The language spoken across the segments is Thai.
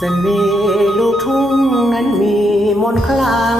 เสน่ห์ลูกทุ่งนั้นมีมนต์คลัง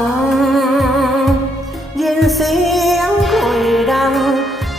ยินเสียงคลุยดัง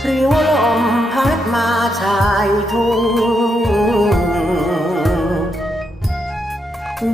ริ้วลมพัดมาชายทุ่ง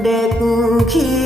เด็กขี้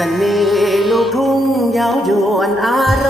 สน่ห์ลูกทุ่งเย้ายวนอาร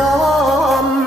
มณ์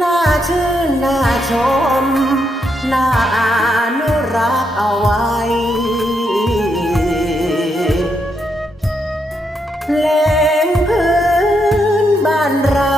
น่าชื่นน่าชม น่าอนุรักษ์เอาไว้ เลงพื้นบ้านเรา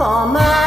ก็ไม่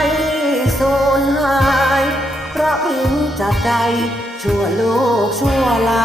สูญหาย เพราะพิงจากใจชั่วลูกชั่วลา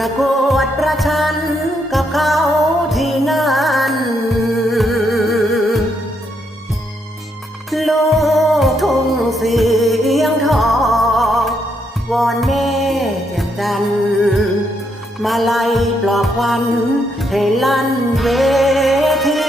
ประกวดประชันกับเขาที่นั่นลูกทุ่งเสียงทอง วอนแม่แจ่มจัน มาไล่ปลอบวันให้ลั่นเวที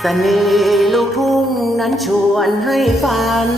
เสน่ห์ลูกทุ่งนั้นชวนให้ฝัน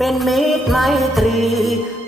เป็นมิตรไมตรี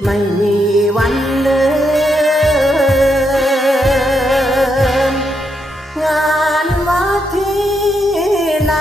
ไม่มีวันลืมงานวัดที่ไหน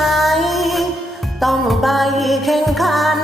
ต้องไปแข่งขัน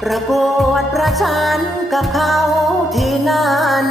ประกวดประชันกับเขาที่นั่น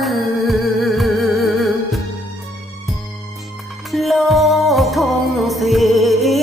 โลกทุ่งเสี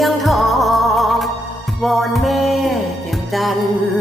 ยงทอง วอนแม่แจ่มจันทร์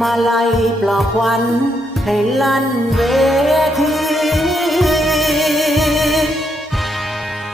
มาไล่ปลอบควันให้ลั่นเวที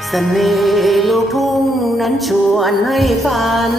เสน่ห์ลูกทุ่งนั้นชวนให้ฝัน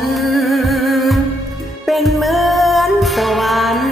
เป็นเหมือนสวรรค์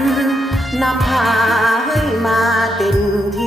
นำพาให้มาเต็มที่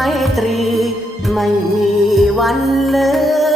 ไมตรี ไม่มีวันเลิก